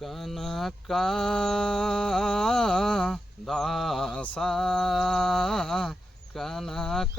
ಕನಕ ದಾಸ ಕನಕ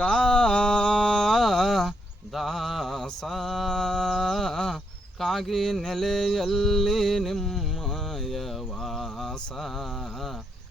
ದಾಸ ಕಾಗಿ ನೆಲೆಯಲ್ಲಿ ನಿಮ್ಮಯ ವಾಸ.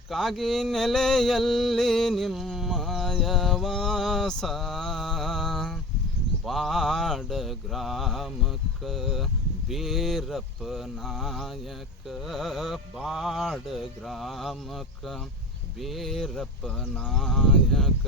ಕಾಗಿ ನೆಲೆಯಲ್ಲಿ ನಿಮ್ಮಯ ವಾಸ. ಬಾಡ ಗ್ರಾಮಕ್ಕ ಬೀರಪ್ಪ ನಾಯಕ ಬಾಡ ಗ್ರಾಮಕ ಬೀರಪ್ಪ ನಾಯಕ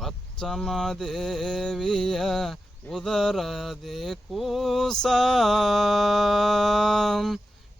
ಬಚ್ಚಮ ದೇವಿಯ ಉದರದೆ ಕೂಸ.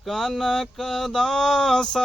ಕನಕದಾಸ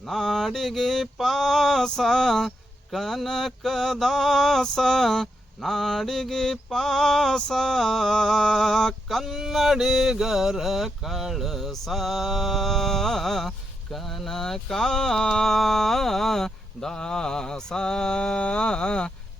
ನಾಡಿಗೆ ಪಾಸ. ಕನಕದಾಸ ನಾಡಿಗೆ ಪಾಸ, ಕನ್ನಡಿಗರ ಕಳಸ. ಕನಕ ದಾಸ,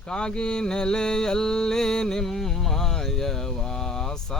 ಕಾಗಿ ನೆಲೆಯಲ್ಲಿ ನಿಮ್ಮಯ ವಾಸ.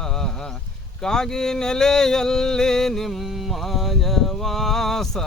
ಕಾಗಿ ನೆಲೆಯಲ್ಲಿ ನಿಮ್ಮಯ ವಾಸ.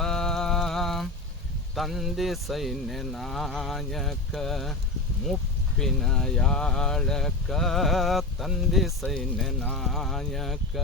ತಂದೆ ಸೈನ್ಯ ನಾಯಕ ಮುಪ್ಪಿನ ಯಾಳಕ, ತಂದೆ ಸೈನ್ಯ ನಾಯಕ.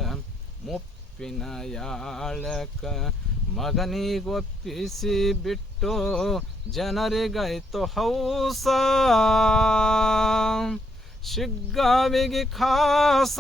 ಮುಪ್ಪಿನ ಯಾಳಕ, ಮಗನಿಗೊಪ್ಪಿಸಿ ಬಿಟ್ಟು ಜನರಿಗಾಯ್ತು ಹೌಸ. ಶಿಗ್ಗಾವಿಗೆ ಖಾಸ,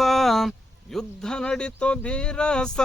ಯುದ್ಧ ನಡೀತು ಬೀರಸ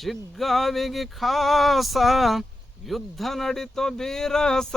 ಶಿಗ್ಗಾವಿಗೆ ಖಾಸ ಯುದ್ಧ ನಡೀತೋ ಬೀರಸ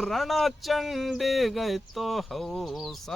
ರಣ ಚಂಡಿಗೈತೋ ಹೌಸ.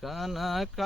ಕನಕ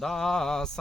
ದಾಸ,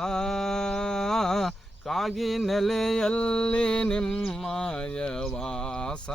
ಕಾಗಿ ನೆಲೆಯಲ್ಲಿ ನಿಮ್ಮಯ ವಾಸ.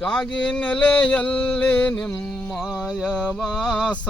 ಕಾಗಿ ನೆಲೆಯಲ್ಲಿ ನಿಮ್ಮಯ ವಾಸ.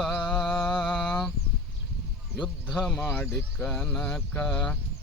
ಯುದ್ಧ ಮಾಡಿ ಕನಕ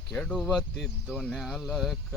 ಕೆಡುವತಿದ್ದು ನೆಲಕ,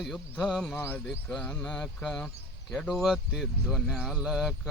ಯುದ್ಧ ಮಾಡಿ ಕನಕ. ಕೆಡುವತ್ತಿದ್ದು ನೆಲಕ,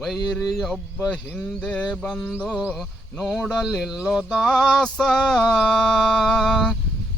ವೈರಿಯೊಬ್ಬ ಹಿಂದೆ ಬಂದು ನೋಡಲಿಲ್ಲೋ ದಾಸ.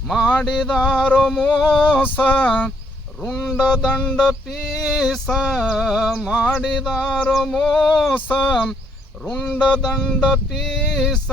ಮಾಡಿದಾರೋ ಮೋಸ, ರುಂಡ ದಂಡ ಪೀಸ. ಮಾಡಿದಾರೋ ಮೋಸ, ರುಂಡ ದಂಡ ಪೀಸ.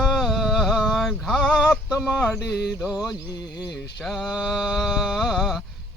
ಘಾತ ಮಾಡಿದೋ ಈಶ.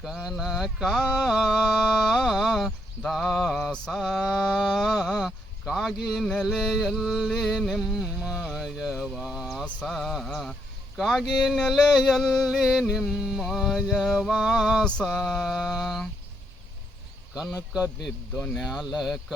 ಕನಕ ದಾಸ. ಕಾಗಿ ನೆಲೆಯಲ್ಲಿ ನಿಮ್ಮಯ ವಾಸ. ಕಾಗಿ ನೆಲೆಯಲ್ಲಿ ನಿಮ್ಮಯ ವಾಸ. ಕನಕ ಬಿದ್ದು ನ್ಯಾಲಕ,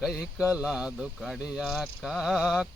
ಕೈ ಕಲಾದು ಕಡಿಯಾಕ.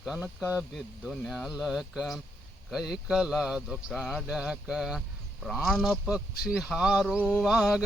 ಕನಕ ಬಿದ್ದು ನ್ಯಾಲಕ ಕೈ ಕಲಾದು ಕಾಡ್ಯಾಕ ಪ್ರಾಣ ಪಕ್ಷಿ ಹಾರುವಾಗ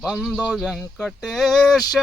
ಬಂದು ವೆಂಕಟೇಶ.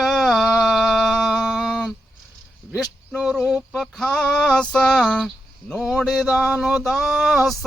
ವಿಷ್ಣು ರೂಪ ಖಾಸ ನೋಡಿದಾನು ದಾಸ.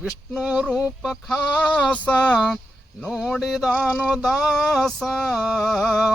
ವಿಷ್ಣು ರೂಪ ಖಾಸ ನೋಡಿದಾನು ದಾಸ.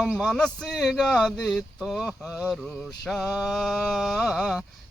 ಮನಸ್ಸಿಗಾದಿತ್ತು ಹರುಷ.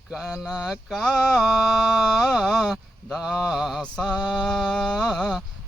ಕನಕ ದಾಸ,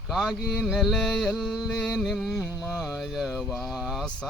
ಕಾಗಿ ನೆಲೆಯಲ್ಲಿ ನಿಮ್ಮಯ ವಾಸ,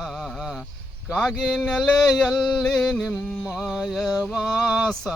ಕಾಗಿ ನೆಲೆಯಲ್ಲಿ ನಿಮ್ಮಯ ವಾಸ.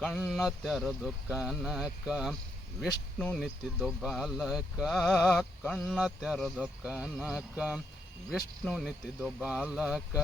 ಕಣ್ಣ ತೆರೆದು ಕನಕ, ವಿಷ್ಣು ನಿತ್ತಿದ್ದು ಬಾಲಕ, ಕಣ್ಣ ತೆರೆದು ಕನಕ ವಿಷ್ಣು ನಿಂತಿದ್ದು ಬಾಲಕ.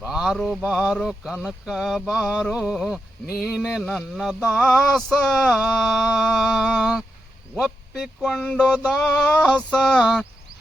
ಬಾರು ಬಾರು, ಕನಕ, ಬಾರು, ನೀನೆ ನನ್ನ ದಾಸ. ಒಪ್ಪಿಕೊಂಡು ದಾಸ,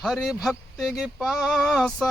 ಹರಿಭಕ್ತಿಗೆ ಪಾಸ.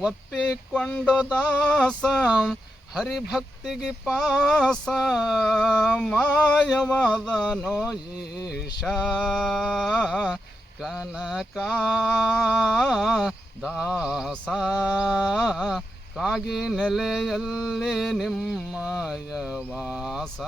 ಒಪ್ಪಿಕೊಂಡು ದಾಸ, ಹರಿಭಕ್ತಿಗೆ ಪಾಸ. ಮಾಯವಾದನೋ ಈಶ ಕನಕ ದಾಸ ಕಾಗಿ ನೆಲೆಯಲ್ಲಿ ನಿಮ್ಮಯ ವಾಸ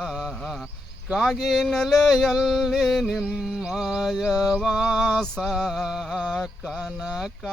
ಕಾಗಿ ನೆಲೆಯಲ್ಲಿ ನಿಮ್ಮಯ ವಾಸ ಕನಕ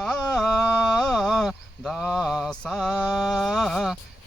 ದಾಸ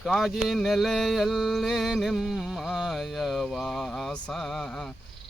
ಕಾಗಿ ನೆಲೆಯಲ್ಲಿ ನಿಮ್ಮಯ ವಾಸ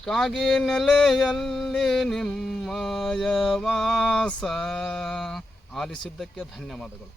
ಕಾಗಿ ನೆಲೆಯಲ್ಲಿ ನಿಮ್ಮಯ ವಾಸ ಆಲಿಸಿದ್ದಕ್ಕೆ ಧನ್ಯವಾದಗಳು